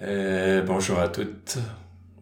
Euh, bonjour à toutes,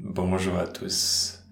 bonjour à tous.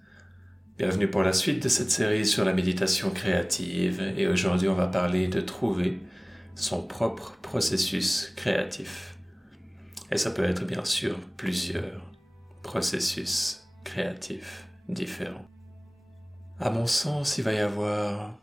Bienvenue pour la suite de cette série sur la méditation créative et aujourd'hui on va parler de trouver son propre processus créatif. Et ça peut être bien sûr plusieurs processus créatifs différents. À mon sens, il va y avoir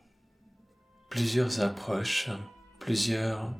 plusieurs approches, plusieurs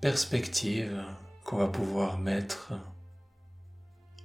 perspectives qu'on va pouvoir mettre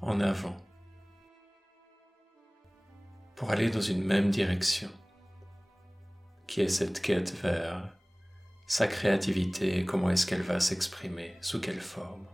en avant pour aller dans une même direction, qui est cette quête vers sa créativité et comment est-ce qu'elle va s'exprimer, sous quelle forme.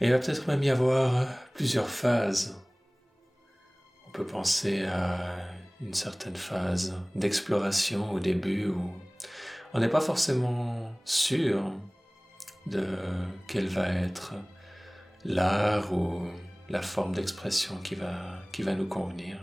Et il va peut-être même y avoir plusieurs phases. On peut penser à une certaine phase d'exploration au début où on n'est pas forcément sûr de quel va être l'art ou la forme d'expression qui va, qui va nous convenir.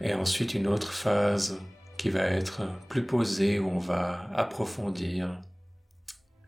Et ensuite une autre phase qui va être plus posée où on va approfondir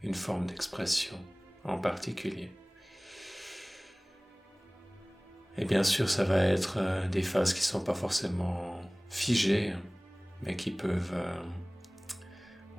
une forme d'expression en particulier. Et bien sûr, ça va être des phases qui ne sont pas forcément figées, mais qui peuvent euh,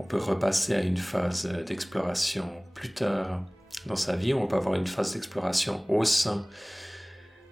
on peut repasser à une phase d'exploration plus tard dans sa vie. On peut avoir une phase d'exploration au sein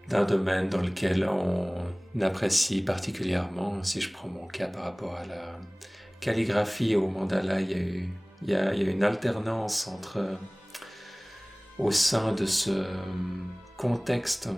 d'un domaine dans lequel on apprécie particulièrement. Si je prends mon cas par rapport à la calligraphie au mandala, il y a, une alternance entre au sein de ce contexte,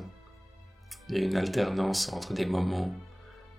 il y a une alternance entre des moments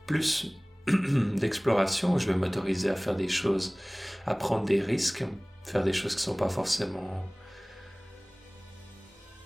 plus d'exploration où je vais m'autoriser à faire des choses à prendre des risques, faire des choses qui ne sont pas forcément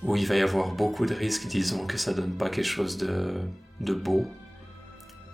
où il va y avoir beaucoup de risques, disons que ça donne pas quelque chose de, de beau,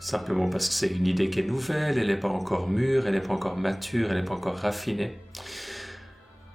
simplement parce que c'est une idée qui est nouvelle, elle n'est pas encore mûre, elle n'est pas encore mature, elle n'est pas encore raffinée.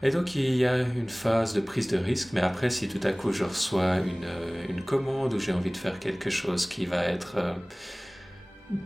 Et donc il y a une phase de prise de risque, mais après si tout à coup je reçois une, une commande ou j'ai envie de faire quelque chose qui va être euh,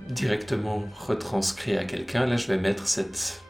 directement retranscrit à quelqu'un, là je vais mettre cette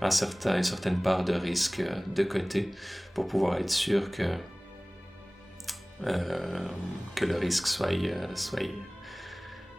un certain, une certaine part de risque euh, de côté pour pouvoir être sûr que, euh, que le risque soit, euh, soit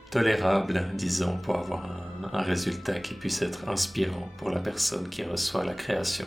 tolérable, disons, pour avoir un, résultat qui puisse être inspirant pour la personne qui reçoit la création.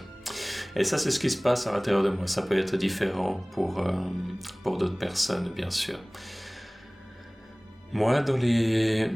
Et ça, c'est ce qui se passe à l'intérieur de moi. Ça peut être différent pour, pour d'autres personnes, bien sûr. Moi, dans les...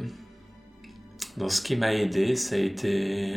Dans ce qui m'a aidé, ça a été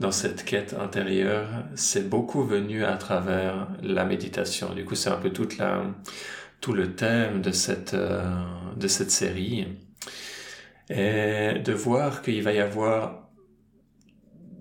dans cette quête intérieure, c'est beaucoup venu à travers la méditation. Du coup, c'est un peu tout le thème de cette, euh, de cette série. Et de voir qu'il va y avoir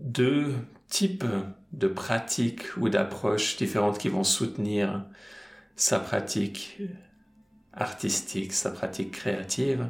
deux types de pratiques ou d'approches différentes qui vont soutenir sa pratique artistique, sa pratique créative.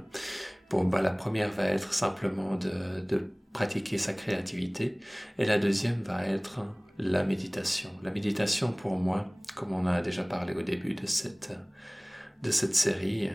Bon, bah, la première va être simplement de pratiquer sa créativité. Et la deuxième va être la méditation. La méditation pour moi, comme on a déjà parlé au début de cette, série,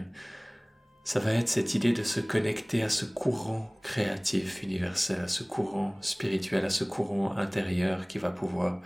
ça va être cette idée de se connecter à ce courant créatif universel, à ce courant spirituel, à ce courant intérieur qui va pouvoir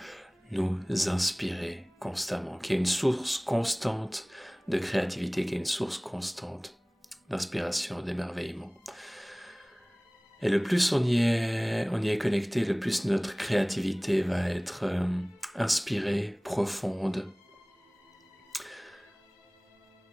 nous inspirer constamment, qui est une source constante de créativité, qui est une source constante d'inspiration, d'émerveillement. Et le plus on y est, connecté, le plus notre créativité va être euh, inspirée, profonde,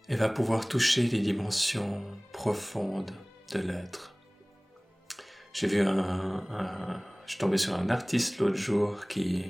et va pouvoir toucher les dimensions profondes de l'être. J'ai vu un, je suis tombé sur un artiste l'autre jour qui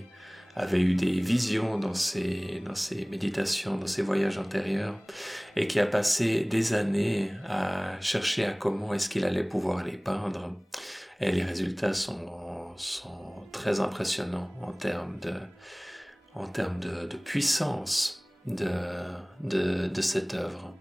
avait eu des visions dans ses, dans ses méditations, dans ses voyages antérieurs, et qui a passé des années à chercher à comment est-ce qu'il allait pouvoir les peindre. Et les résultats sont, sont très impressionnants en termes de, en termes de, de puissance de, de, de cette œuvre.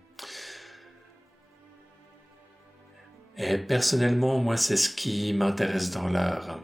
Et personnellement, moi, c'est ce qui m'intéresse dans l'art.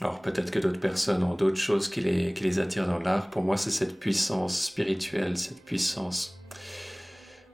Alors peut-être que d'autres personnes ont d'autres choses qui les, attirent dans l'art. Pour moi, c'est cette puissance spirituelle, cette puissance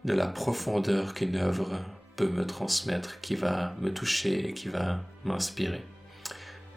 de la profondeur qu'une œuvre peut me transmettre, qui va me toucher et qui va m'inspirer.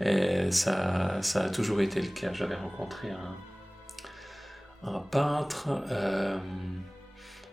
Et ça, ça a toujours été le cas. J'avais rencontré un, un peintre. Euh,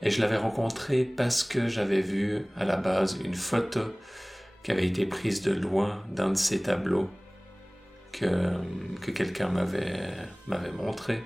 et je l'avais rencontré parce que j'avais vu à la base une photo qui avait été prise de loin d'un de ses tableaux que, que quelqu'un m'avait, montré.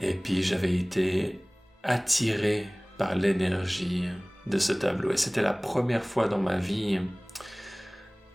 Et puis j'avais été attiré par l'énergie de ce tableau. Et c'était la première fois dans ma vie,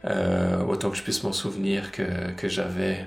euh, autant que je puisse m'en souvenir, que, que j'avais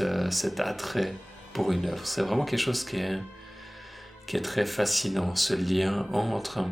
euh, cet attrait pour une œuvre. C'est vraiment quelque chose qui est très fascinant, ce lien entre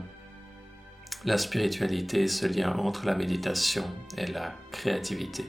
la spiritualité, ce lien entre la méditation et la créativité.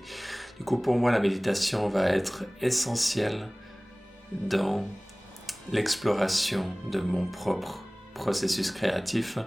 Du coup, pour moi, la méditation va être essentielle dans l'exploration de mon propre processus créatif.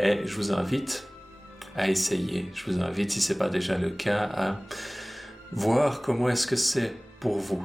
Et je vous invite à essayer. Je vous invite, si ce n'est pas déjà le cas, à voir comment est-ce que c'est pour vous.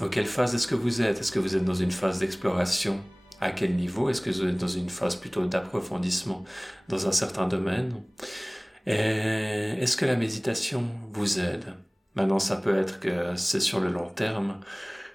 Dans quelle phase est-ce que vous êtes? Est-ce que vous êtes dans une phase d'exploration? À quel niveau? Est-ce que vous êtes dans une phase plutôt d'approfondissement dans un certain domaine? Est-ce que la méditation vous aide? Maintenant, ça peut être que c'est sur le long terme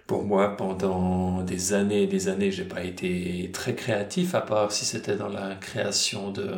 pour moi, pendant des années et des années, j'ai pas été très créatif, à part si c'était dans la création de,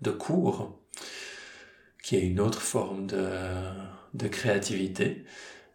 de cours, qui est une autre forme de, de créativité.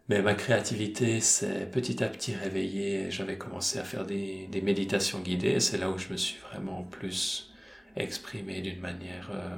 Mais ma créativité s'est petit à petit réveillée. J'avais commencé à faire des, des méditations guidées. C'est là où je me suis vraiment plus exprimé d'une manière euh,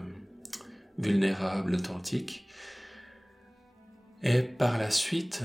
vulnérable, authentique. Et par la suite,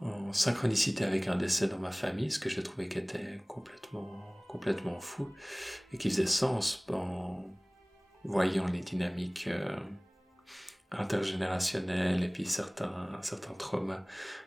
en synchronicité avec un décès dans ma famille, ce que je trouvais qui était complètement, complètement fou et qui faisait sens en voyant les dynamiques euh, intergénérationnelles et puis certains, certains traumas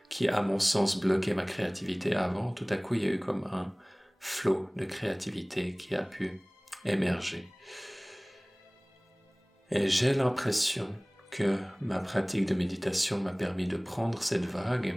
qui, à mon sens, bloquaient ma créativité avant. Tout à coup, il y a eu comme un flot de créativité qui a pu émerger. Et j'ai l'impression que ma pratique de méditation m'a permis de prendre cette vague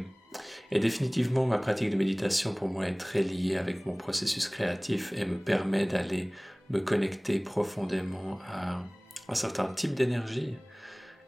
et définitivement, ma pratique de méditation pour moi est très liée avec mon processus créatif et me permet d'aller me connecter profondément à un certain type d'énergie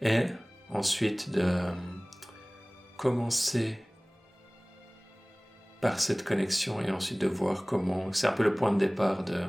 et ensuite de commencer par cette connexion et ensuite de voir comment c'est un peu le point de départ de,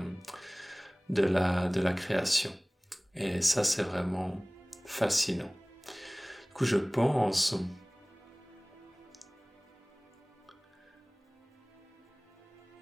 de, la, création. Et ça, c'est vraiment fascinant. Du coup, je pense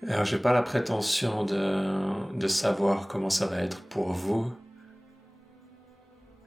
Alors, j'ai pas la prétention de, de savoir comment ça va être pour vous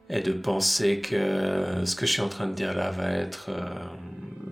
et de penser que ce que je suis en train de dire là va être euh,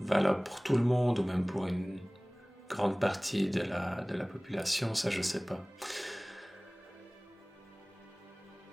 valable pour tout le monde ou même pour une grande partie de la, de la population, ça je sais pas.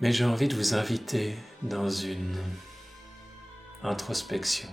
Mais j'ai envie de vous inviter dans une introspection.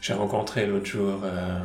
J'ai rencontré l'autre jour euh,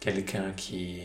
quelqu'un qui,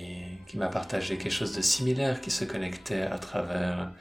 m'a partagé quelque chose de similaire, qui se connectait à travers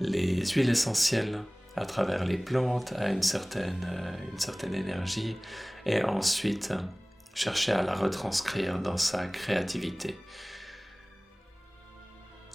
les huiles essentielles, à travers les plantes, à une certaine, euh, une certaine énergie, et ensuite chercher à la retranscrire dans sa créativité.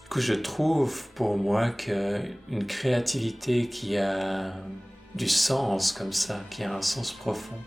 Coup, je trouve pour moi qu'une créativité qui a du sens comme ça, qui a un sens profond,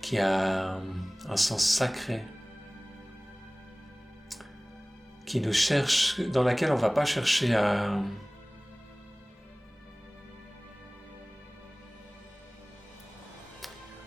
qui a un sens sacré, qui nous cherche, dans laquelle on ne va pas chercher à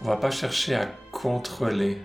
on va pas chercher à contrôler,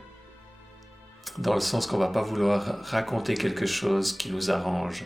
dans le sens qu'on va pas vouloir raconter quelque chose qui nous arrange,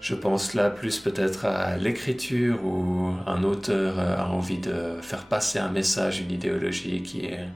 je pense là plus peut-être à l'écriture où un auteur a envie de faire passer un message, une idéologie qui est,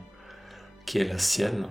qui est la sienne.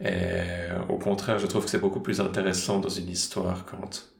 Et au contraire, je trouve que c'est beaucoup plus intéressant dans une histoire quand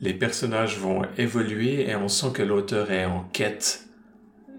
les personnages vont évoluer et on sent que l'auteur est en quête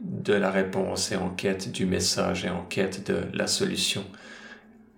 de la réponse et en quête du message et en quête de la solution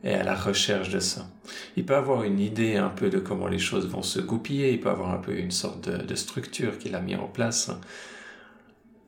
et à la recherche de ça. Il peut avoir une idée un peu de comment les choses vont se goupiller, il peut avoir un peu une sorte de, structure qu'il a mis en place,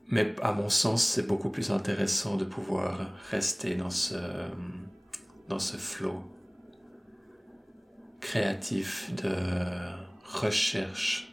mais à mon sens, c'est beaucoup plus intéressant de pouvoir rester dans ce, dans ce flot créatif de recherche.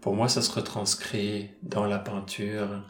Pour moi, ça se retranscrit dans la peinture,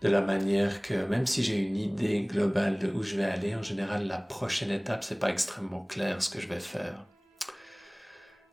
de la manière que même si j'ai une idée globale de où je vais aller, en général, la prochaine étape, c'est pas extrêmement clair ce que je vais faire.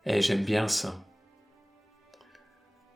Et j'aime bien ça.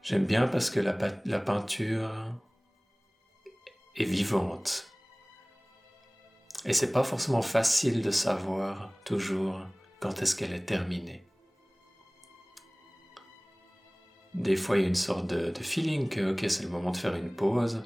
J'aime bien parce que la, peinture est vivante. Et c'est pas forcément facile de savoir toujours quand est-ce qu'elle est terminée. Des fois, il y a une sorte de, feeling que, ok, c'est le moment de faire une pause.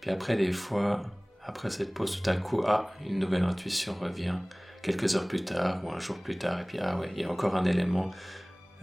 Puis après, des fois, après cette pause, tout à coup, ah, une nouvelle intuition revient quelques heures plus tard ou un jour plus tard. Et puis, ah ouais, il y a encore un élément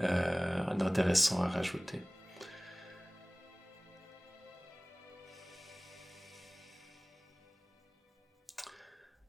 euh, intéressant à rajouter.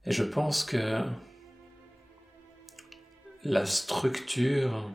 Et je pense que la structure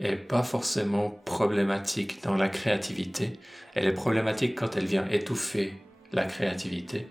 est pas forcément problématique dans la créativité. Elle est problématique quand elle vient étouffer la créativité.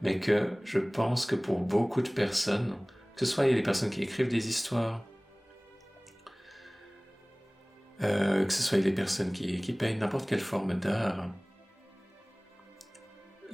Mais que je pense que pour beaucoup de personnes, que ce soit des personnes qui écrivent des histoires, euh, que ce soit les personnes qui, qui peignent n'importe quelle forme d'art,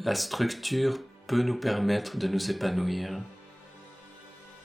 la structure peut nous permettre de nous épanouir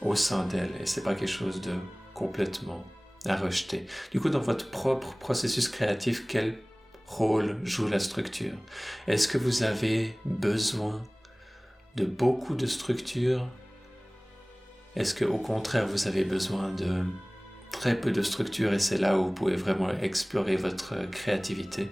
au sein d'elle et c'est pas quelque chose de complètement à rejeter. Du coup, dans votre propre processus créatif, quel rôle joue la structure? Est-ce que vous avez besoin de beaucoup de structure? Est-ce que au contraire, vous avez besoin de très peu de structure et c'est là où vous pouvez vraiment explorer votre créativité?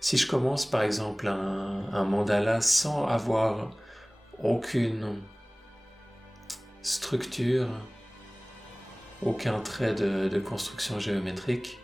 Si je commence par exemple un, un mandala sans avoir aucune structure, aucun trait de, construction géométrique.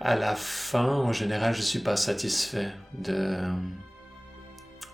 À la fin, en général, je ne suis pas satisfait de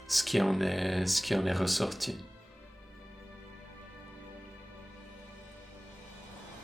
ce qui en est, ce qui en est ressorti.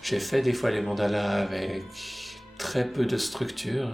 J'ai fait des fois les mandalas avec très peu de structure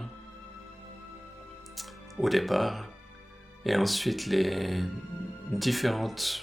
au départ et ensuite les différentes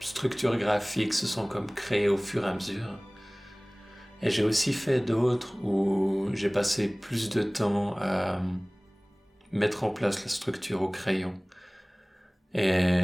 structures graphiques se sont comme créées au fur et à mesure. Et j'ai aussi fait d'autres où j'ai passé plus de temps à mettre en place la structure au crayon. Et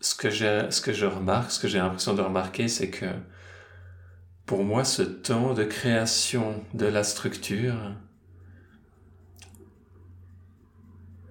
ce que, ce que je remarque, ce que j'ai l'impression de remarquer, c'est que pour moi, ce temps de création de la structure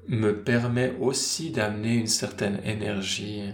me permet aussi d'amener une certaine énergie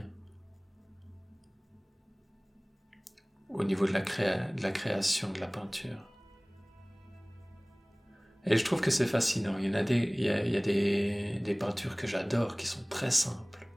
au niveau de la, création de la peinture. Et je trouve que c'est fascinant. Il y en a des, peintures que j'adore qui sont très simples.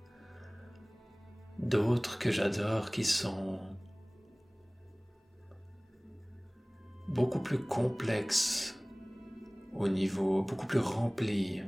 D'autres que j'adore qui sont beaucoup plus complexes au niveau, beaucoup plus remplies,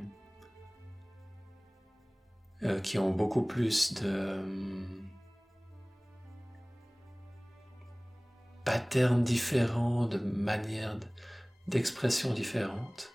euh, qui ont beaucoup plus de patterns différents, de manières d'expression différentes,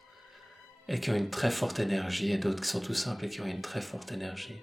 et qui ont une très forte énergie, et d'autres qui sont tout simples et qui ont une très forte énergie.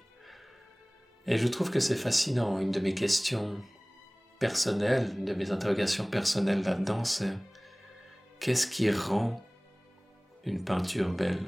Et je trouve que c'est fascinant. Une de mes questions personnelles, une de mes interrogations personnelles là-dedans, c'est qu'est-ce qui rend une peinture belle?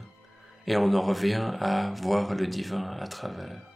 Et on en revient à voir le divin à travers.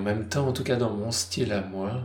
En même temps, en tout cas dans mon style à moi,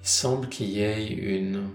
il semble qu'il y ait une,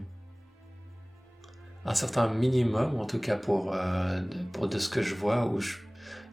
un certain minimum, en tout cas pour, euh, pour de ce que je vois, où je,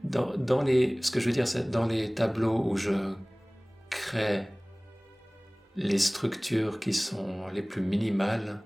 dans, dans les, ce que je veux dire, c'est dans les tableaux où je crée les structures qui sont les plus minimales,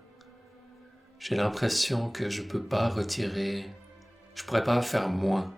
j'ai l'impression que je peux pas retirer, je pourrais pas faire moins.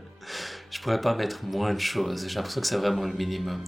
je pourrais pas mettre moins de choses. J'ai l'impression que c'est vraiment le minimum.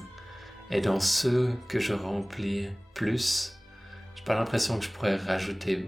Et dans ceux que je remplis plus, j'ai pas l'impression que je pourrais rajouter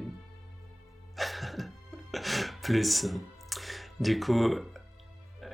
plus. Du coup,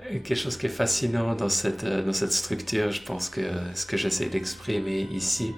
quelque chose qui est fascinant dans cette, dans cette structure, je pense que ce que j'essaie d'exprimer ici,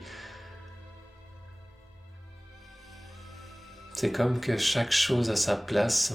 c'est comme que chaque chose a sa place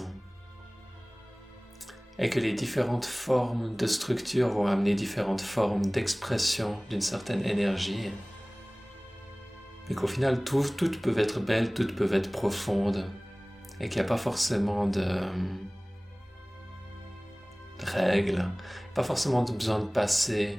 et que les différentes formes de structure vont amener différentes formes d'expression d'une certaine énergie. Et qu'au final, toutes peuvent être belles, toutes peuvent être profondes, et qu'il n'y a pas forcément de, règles, pas forcément besoin de passer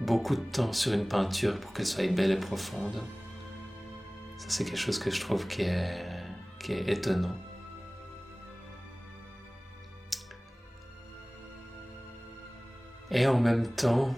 beaucoup de temps sur une peinture pour qu'elle soit belle et profonde. Ça, c'est quelque chose que je trouve qui est étonnant. Et en même temps,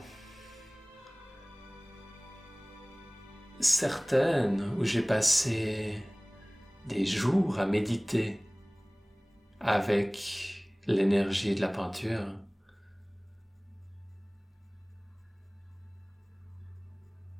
certaines où j'ai passé des jours à méditer avec l'énergie de la peinture,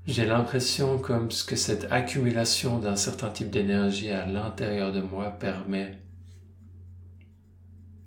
j'ai l'impression comme que cette accumulation d'un certain type d'énergie à l'intérieur de moi permet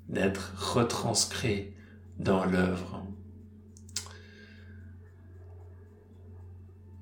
d'être retranscrit dans l'œuvre.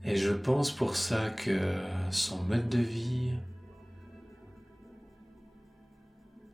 Et je pense pour ça que son mode de vie,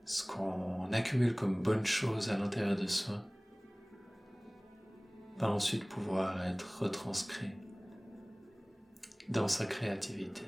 ce qu'on accumule comme bonne chose à l'intérieur de soi, va ensuite pouvoir être retranscrit dans sa créativité.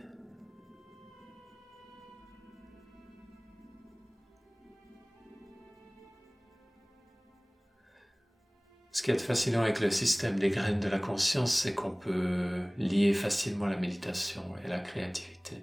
Ce qui est fascinant avec le système des graines de la conscience, c'est qu'on peut lier facilement la méditation et la créativité.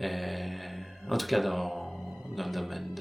en tout cas dans, le domaine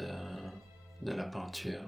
de, la peinture.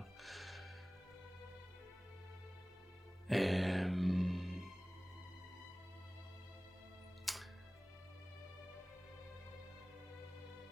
Et,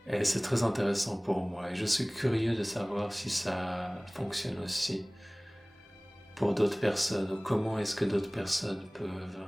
et c'est très intéressant pour moi et je suis curieux de savoir si ça fonctionne aussi pour d'autres personnes ou comment est-ce que d'autres personnes peuvent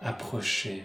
approcher,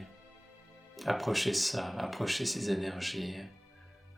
approcher ça, approcher ces énergies,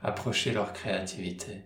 approcher leur créativité.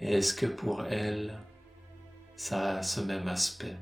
Et est-ce que pour elles, ça a ce même aspect,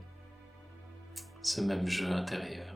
ce même jeu intérieur?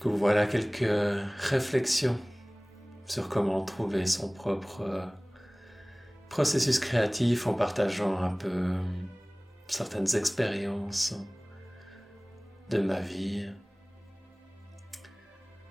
Coup, voilà quelques réflexions sur comment trouver son propre processus créatif en partageant un peu certaines expériences de ma vie.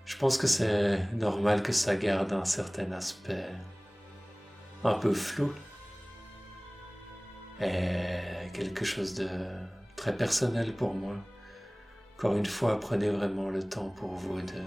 Je pense que c'est normal que ça garde un certain aspect un peu flou et quelque chose de très personnel pour moi. Encore une fois, prenez vraiment le temps pour vous de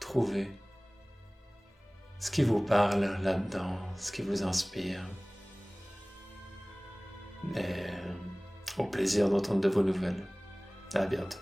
trouver ce qui vous parle là-dedans, ce qui vous inspire. Et au plaisir d'entendre de vos nouvelles. À bientôt.